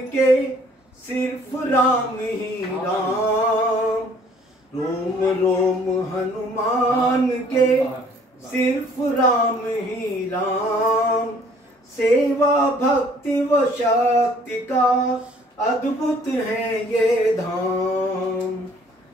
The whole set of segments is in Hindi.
के सिर्फ़ राम ही राम। रोम रोम, हनुमान के सिर्फ़ राम ही राम। सेवा भक्ति व शक्ति का अद्भुत है ये धाम।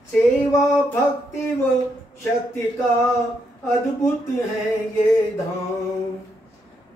सेवा भक्ति व शक्ति का अद्भुत है ये धाम।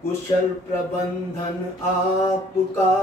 कुशल प्रबंधन आपका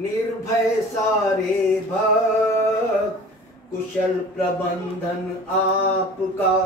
निर्भय सारे भक्त, कुशल प्रबंधन आपका।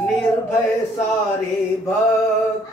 निर्भय सारे भक्त,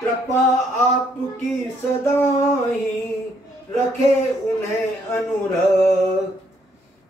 कृपा आपकी सदा ही रखे उन्हें अनुरक्त।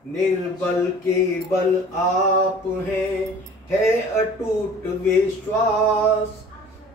निर्बल के बल आप हैं, है अटूट विश्वास।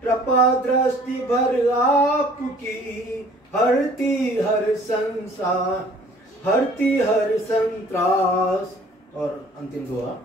कृपा दृष्टि भर आपकी हरती हर संसार हरती हर संत्रास। और अंतिम दुआ,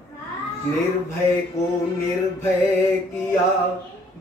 निर्भय को निर्भय किया,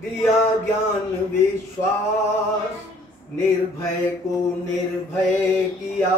दिया ज्ञान विश्वास। निर्भय को निर्भय किया,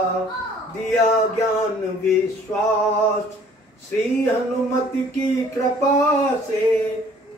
दिया ज्ञान विश्वास। श्री हनुमत की कृपा से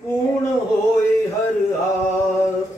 पूर्ण होए हर आस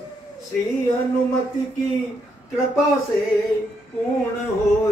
श्री हनुमत की कृपा से पूर्ण और